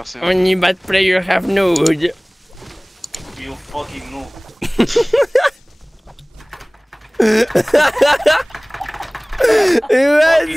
Personne. Only bad player have node. You fucking know. What the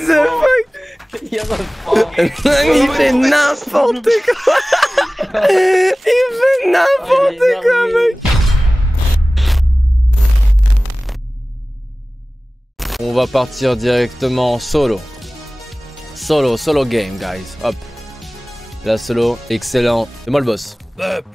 no. fuck? Il fait n'importe quoi Il fait n'importe quoi mec On va partir directement en solo. Solo, solo game guys. Hop. La solo, excellent. C'est moi le boss.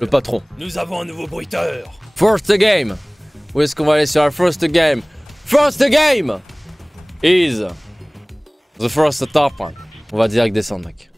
Le patron. Nous avons un nouveau bruiteur. First game Où est-ce qu'on va aller sur la first game? First game is the first top one. On va direct descendre, mec.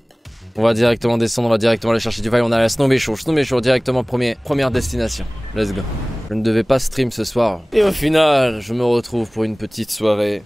On va directement descendre, on va directement aller chercher du file. On a la Snow Show. Snow Show, directement premier, première destination. Let's go. Je ne devais pas stream ce soir. Et au final, je me retrouve pour une petite soirée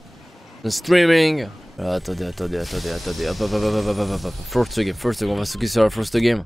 streaming. Attendez, attendez, attendez, attendez. Hop, hop, hop, hop, hop, hop, hop, hop. First game, first game. On va focus sur la first game.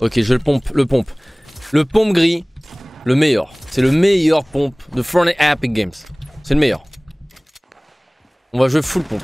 Ok, je le pompe, le pompe. Le pompe gris, le meilleur. C'est le meilleur pompe de Fortnite Epic Games. C'est le meilleur. On va jouer full pompe.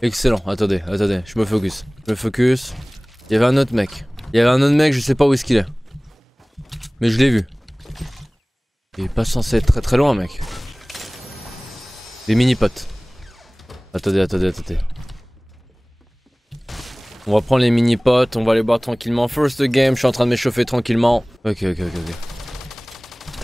Excellent. Attendez, attendez, je me focus. Je me focus. Il y avait un autre mec. Il y avait un autre mec, je sais pas où est-ce qu'il est. Mais je l'ai vu. Il est pas censé être très très loin, mec. Des mini-potes. Attendez, attendez, attendez. On va prendre les mini-potes, on va les boire tranquillement. First game, je suis en train de m'échauffer tranquillement. Ok, ok, ok, ok.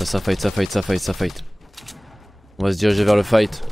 Ça, ça fight, ça fight, ça fight, ça fight. On va se diriger vers le fight.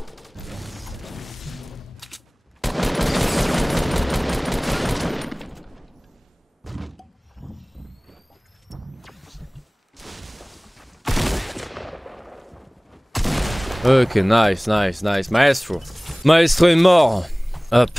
Ok, nice, nice, nice. Maestro. Maestro est mort. Hop.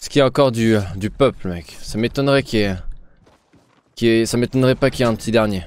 Est-ce qu'il y a encore du, du peuple, mec? Ça m'étonnerait qu'il y ait... Ça m'étonnerait pas qu'il y ait un petit dernier.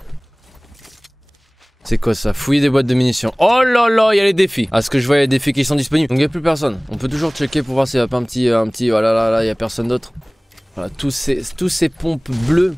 C'est quoi ça? Fouiller des boîtes de munitions. Oh là là, il y a les défis. À ce que je vois, il y a des défis qui sont disponibles. Donc il n'y a plus personne. On peut toujours checker pour voir s'il n'y a pas un petit... Un petit... Oh là là là, il n'y a personne d'autre. Voilà, tous ces, tous ces pompes bleues.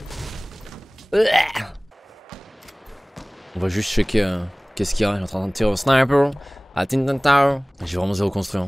On va juste checker... euh, Qu'est-ce qu'il y a? Il est en train de tirer au sniper. À Tintin Tower. J'ai vraiment zéro construit.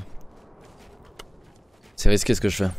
C'est risqué ce que je fais.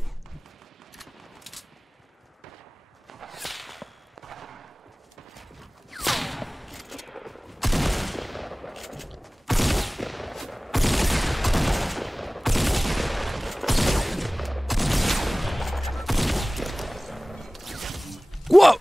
Wow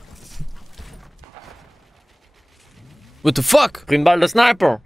What the fuck? Pris une balle de sniper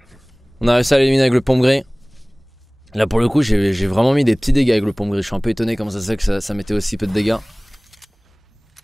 On a réussi à l'éliminer avec le pompe gris. Là pour le coup j'ai vraiment mis des petits dégâts avec le pompe gris. Je suis un peu étonné comment ça se fait que ça, ça mettait aussi peu de dégâts.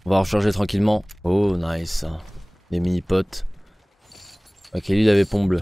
On va recharger tranquillement. Oh nice. Les mini potes. Ok lui il avait pompe bleu.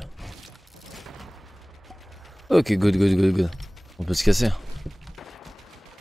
Ok good good good good. On peut se casser.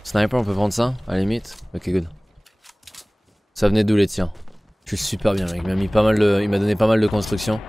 Sniper on peut prendre ça à la limite. Ok good. Ça venait d'où les tiens? Je suis super bien mec. Il m'a mis pas mal de. Il m'a donné pas mal de construction.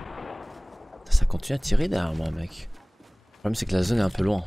Ça continue à tirer derrière moi mec. Le problème c'est que la zone est un peu loin.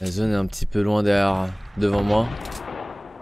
La zone est un petit peu loin derrière devant moi.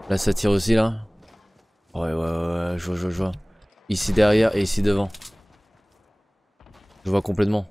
Là ça tire aussi là. Ouais ouais ouais, je vois je vois je vois. Ici derrière et ici devant. Je vois complètement.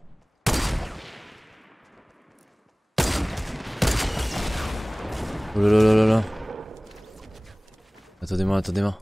Oh là là là là là. Attendez-moi, attendez-moi.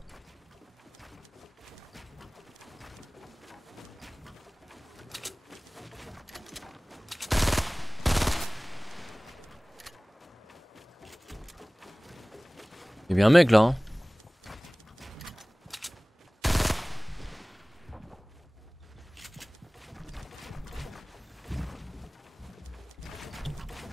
Un mec là. Hein.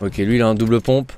Ok, lui il a un double pompe.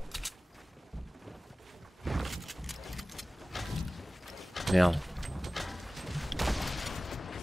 Merde.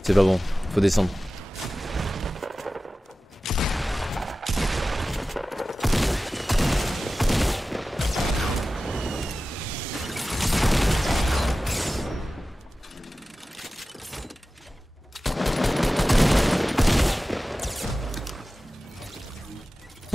C'est pas bon, faut descendre.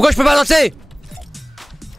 Pourquoi je peux pas lancer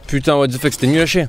Putain, what the fuck, c'était à chier.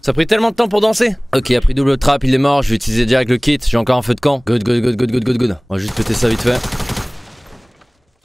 Ça a pris tellement de temps pour danser. Ok, il a pris double trap, il est mort. Je vais utiliser direct le kit. J'ai encore un feu de camp. Good, good, good, good, good, good, good. On va juste péter ça vite fait.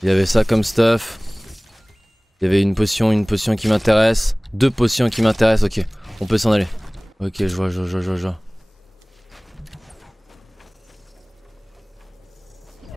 Il y avait ça comme stuff. Il y avait une potion, une potion qui m'intéresse. Deux potions qui m'intéressent. Ok, on peut s'en aller. Ok, je vois, je vois, je vois, je vois.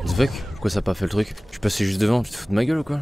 What the fuck? Pourquoi ça a pas fait le truc? Je suis passé juste devant, tu te fous de ma gueule ou quoi?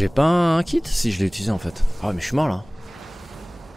J'ai pas un kit Si, je l'ai utilisé en fait. Ah, mais je suis mort là.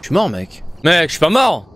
Je suis mort, mec. Mec, je suis pas mort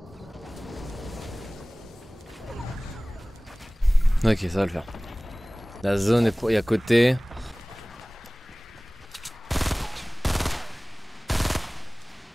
Ok, ça va le faire. La zone est, pour... est à côté.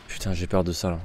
Putain, j'ai peur de ça là.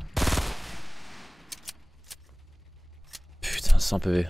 Putain, 100 PV.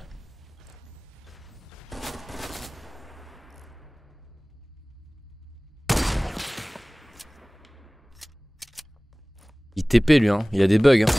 TP lui, hein. Il a des bugs. Hein.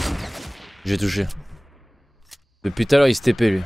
J'ai touché. Depuis tout à l'heure, il se TP lui.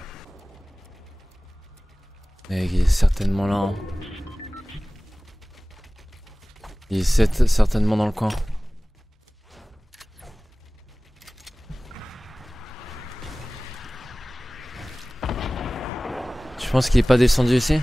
Il est certainement là. Hein. Il est certainement dans le coin. Je pense qu'il est pas descendu ici?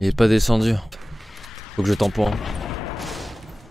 Il est pas descendu. Faut que je tempo. Hein.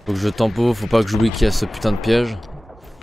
Faut que je tempo, faut pas que j'oublie qu'il y a ce putain de piège.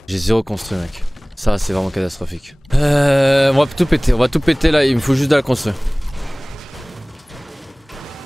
J'ai zéro construit mec. Ça c'est vraiment catastrophique. Euh, on va tout péter, on va tout péter là, il me faut juste de la construire.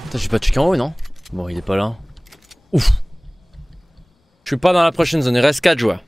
Putain j'ai pas checké en haut non? Bon il est pas là. Ouf Je suis pas dans la prochaine zone, il reste 4 joueurs.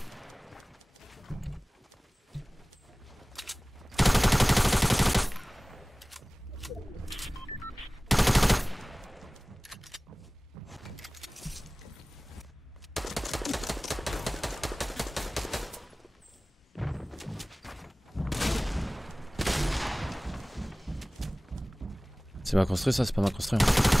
C'est ma construit ça, c'est pas ma construit. Ok.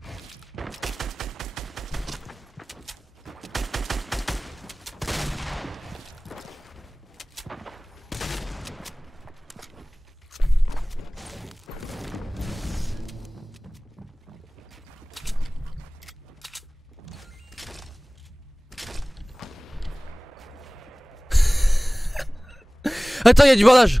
Attends, il y a du bordage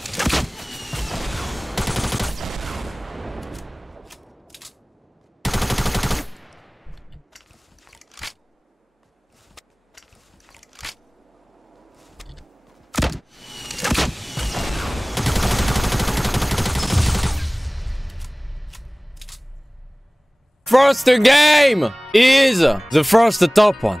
First game is the first top one.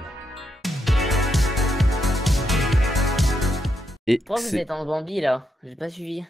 Et Pourquoi vous êtes en Bambi là? J'ai pas suivi.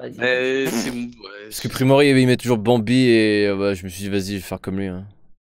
Euh, ouais, Parce que Primori il met toujours Bambi et euh, bah, je me suis dit vas-y je vais faire comme lui. hein.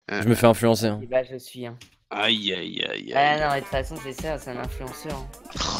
Ah. Je me fais influencer. hein. Et bah je suis. Hein. Aïe aïe aïe Ah aïe. non, mais de toute façon c'est ça, c'est un influenceur. hein.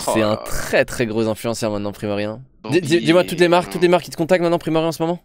Oh C'est un très très gros influenceur maintenant Primori. Dis-moi toutes les marques, toutes les marques qui te contactent maintenant Primori en ce moment?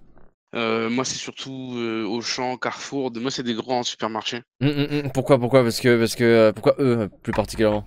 Euh, moi, c'est surtout euh, Auchan, Carrefour. De moi, c'est des grands supermarchés. Hum, hum, hum. Pourquoi pourquoi? Parce que parce que euh, pourquoi eux plus particulièrement?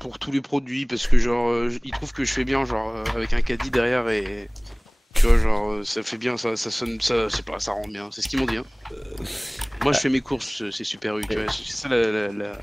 Pour tous les produits, parce que genre, euh, ils trouvent que je fais bien, genre, euh, avec un caddie derrière et. Tu vois, genre, euh, ça fait bien, ça, ça sonne, ça, c'est pas, ça rend bien. C'est ce qu'ils m'ont dit. Hein. Moi, je fais mes courses, c'est Super U, tu vois. C'est ça la, la, la-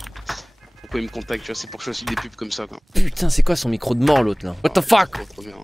Pourquoi ils me contactent, tu vois. C'est pour que je fasse des pubs comme ça, quoi. Putain c'est quoi son micro de mort l'autre là? What the fuck? Trop, trop bien.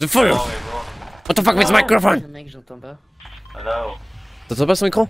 The fuck? Oh. What the fuck with Oh, microphone? Mec, j'entends pas. Hello. T'entends pas son micro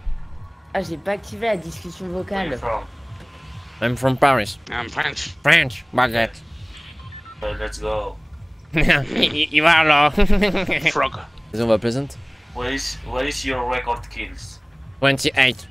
Ah, j'ai pas activé la discussion Where you vocale. from? I'm from Paris. I'm French. French, baguette. Let's go. Il va là. Frog. Vas-y on va. Where is where is your record kills? 28.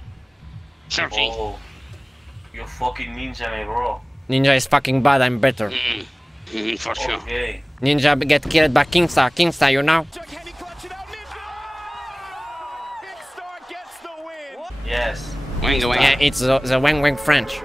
Charging. Oh, you fucking ninja, me bro. Ninja is fucking bad, I'm better. Mm, mm, for sure. Okay. Ninja get killed by Kingstar. Kingstar, you know? Chuck Henny clutch it out, Ninja! Kickstar gets the win! Yes. Wang, wang. Yeah, it's the, the Wang Wang French.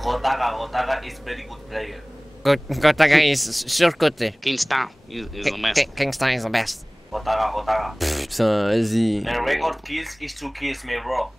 Gotaga, Gotaga is very good player. Gotaga is sure King Star is, is the best. Kingstar is the best. Gotaga, Gotaga. Putain, vas-y. The record kills is two kills, me bro.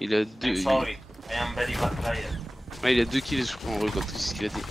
Il a I'm deux. Il... sorry. I am very bad player. Ouais, il a deux kills, je crois, en record. C'est ce qu'il a dit.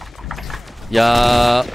Y'a.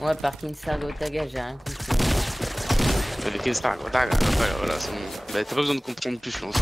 Ouais, par Kingstar Gotaga, j'ai rien compris. King Star, voilà, voilà, voilà, c'est bon. Bah, t'as pas besoin de comprendre plus, je pense.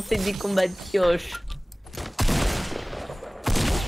On fait des combats de pioche.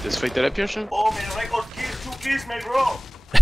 T'as se fight à la pioche, hein Oh, my record kills, two kills, me bro.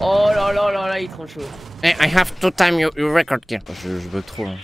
Oh là là là là, il est trop chaud. Hey, I have to time your, your record kill. Je, je bug trop là.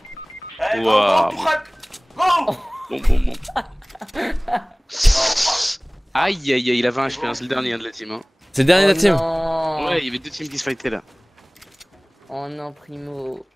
Hey, Wow. go, go, Tuchak. Go! Bon, bon, bon. Aïe, aïe, aïe, il a 20 HP, hein, c'est le dernier hein, de la team. Hein. C'est le dernier de oh la team. Non. Ouais, il y avait deux teams qui se fightaient là. Oh non, Primo.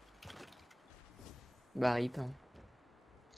Bah, rip. hein.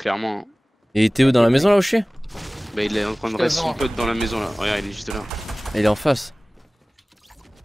Clairement. hein. Et Théo dans la maison là où je suis Bah, il est en train de rester son pote dans la maison là. Regarde, il est juste là. Il est en face.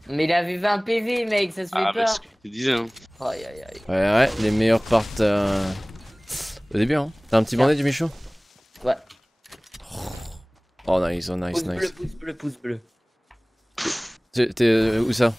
Mais il avait 20 PV, mec, ça se fait Ah, pas. ce que je te disais, hein. Aïe aïe aïe. Ouais, ouais, les meilleurs partent euh, au début. Hein. T'as un petit bandit du Michaud Ouais. Oh, nice, oh, nice, Pouce bleu, nice. pouce bleu, pouce bleu. T'es t'es, euh, où ça?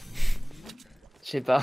Je sais pas.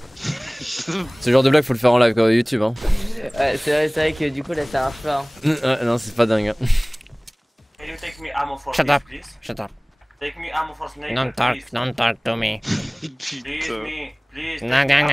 Ce genre de blague, faut le faire en live, quoi, YouTube. Hein. Ouais, c'est vrai, c'est vrai que du coup là ça marche pas. hein. Ouais, non, c'est pas dingue. hein. Can you take me ammo for Shut up. please? Shut up. Take me ammo for snake, Don't talk, please. don't talk to me. Please, me, please. No, don't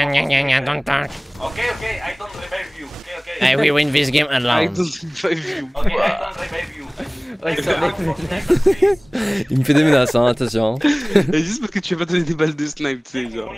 talk. Okay, okay, I don't revive you. Okay, okay. I will win this game I don't you. Okay, I don't revive you. Ouais, ça. Il me fait des menaces, hein, attention. Et juste parce que tu vas pas donner des balles de snipe, tu sais, Take me genre.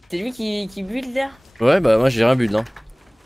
C'est lui qui, qui build là Ouais, bah moi j'ai rien build. Hein.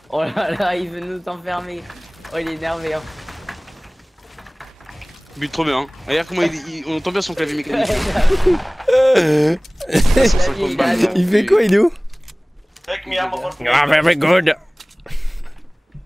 Oh là là, il veut nous enfermer. Oh, il est énervé. Hein. But trop bien. Hein. Regarde comment il, il- on entend bien son clavier mécanique. Ouais, 150 balles. Il fait quoi, il est où? Take me sniper. very good.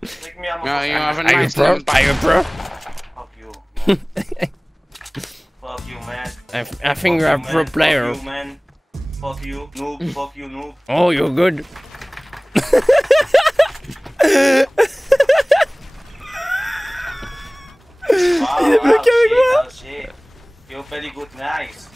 Take me Ah, you sniper. have a Are you nice pro? Are you pro? Fuck you, man. Fuck you, man. I, I think you are Fuck pro man. player. Fuck you, man. Fuck you, noob. Fuck you, noob. Oh, you're good. Wow, Il est bloqué avec moi. Oh shit. You're very good, nice.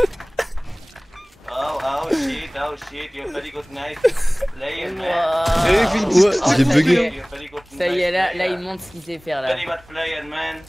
oh, oh shit, oh shit, you're very good, nice player, man. Wow. Philippe, Ouais, Oh, j'ai bugué. good, Ça y est, là, il montre ce qu'il sait faire là. Very bad player, man.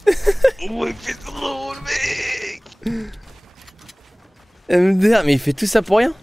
Oh, il fait drôle, mec. MDR, mais il fait tout ça pour rien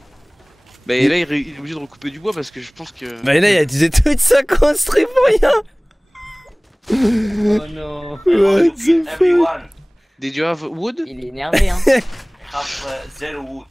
Bah, et là, il, est obligé de recouper du bois parce que je pense que. Bah là, il a utilisé toute sa construit pour rien Oh non. What the fuck? Did you have wood? Il est énervé, hein. I have uh, zero wood.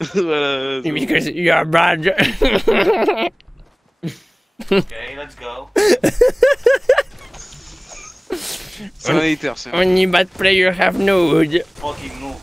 Voilà. Because you are bad. Okay, let's go. C'est un hater, c'est un... Only bad player have no wood. Fucking noob.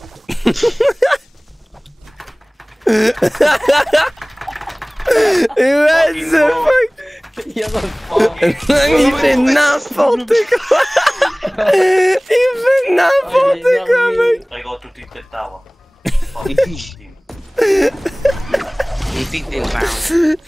What Fucking the noob. fuck Il fait n'importe quoi Il fait n'importe quoi mec team.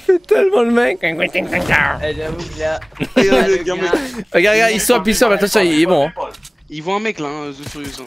C'est tellement le mec Eh, J'avoue que là. Regarde, regarde, gars- mec. Regarde, regarde, il swap, il swap, attention, il est bon hein. Il voit un mec là, hein, The Furious.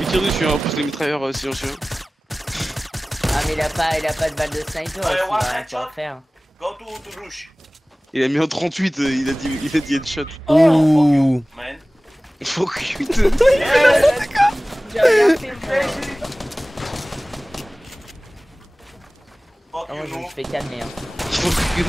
Il tire dessus, hein, en plus les mitrailleurs euh, silencieux. Ah, mais il a pas, il a pas de balle de sniper. Ouais, il va rien pouvoir faire. Go to, to Rush. Il a mis en 38, euh, il a dit, il a dit headshot. Ouh Man. Fuck you. J'ai rien fait, moi. Fuck Ah, moi, you je me fais calmer. Hein. Fuck you.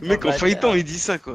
Le mec en bah, fightant il dit ça quoi.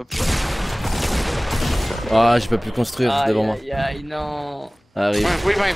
Ah, j'ai pas pu construire devant moi. aïe, aïe, non. Arrive. Oui, oui,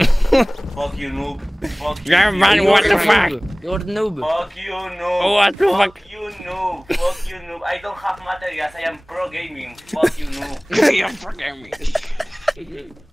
Fuck you noob. Fuck you. You're bad, what the fuck? You're noob. Fuck you noob. Oh, what the fuck? Fuck? you noob. Fuck you noob. I don't have materials. I am pro gaming. Fuck you noob.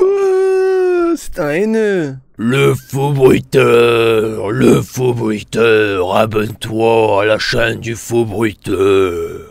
Oh, C'est un haineux Le faux bruiteur Le faux bruiteur Abonne-toi à la chaîne du faux bruiteur